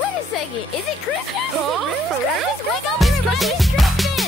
Wait a second, is it Christmas? Huh? Is it really Christmas? Wake up, everybody, it's Christmas!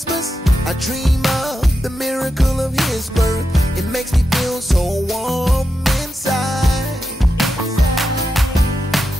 Christmas, I dream of the miracle of his birth. It makes me feel so warm inside.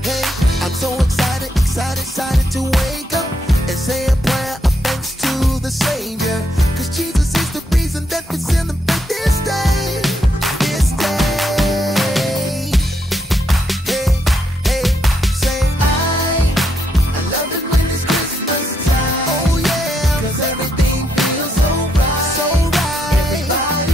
Hey, I'm so excited, excited, excited to wake up and say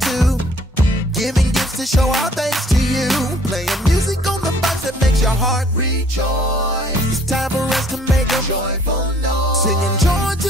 two. Giving gifts to show our thanks to you. Playing music on the box that makes your heart rejoice. It's time for us to make a joyful noise. Singing joy to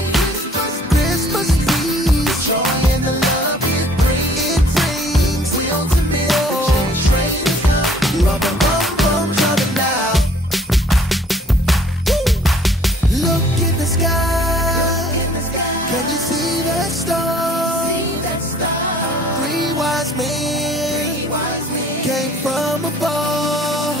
wise men came from above.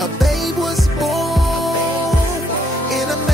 A babe was born in a.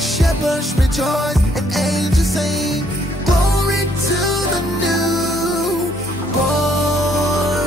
Shepherds and angels. Glory to the.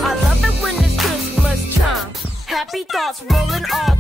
I love it when it's Christmas time. Happy thoughts rolling off.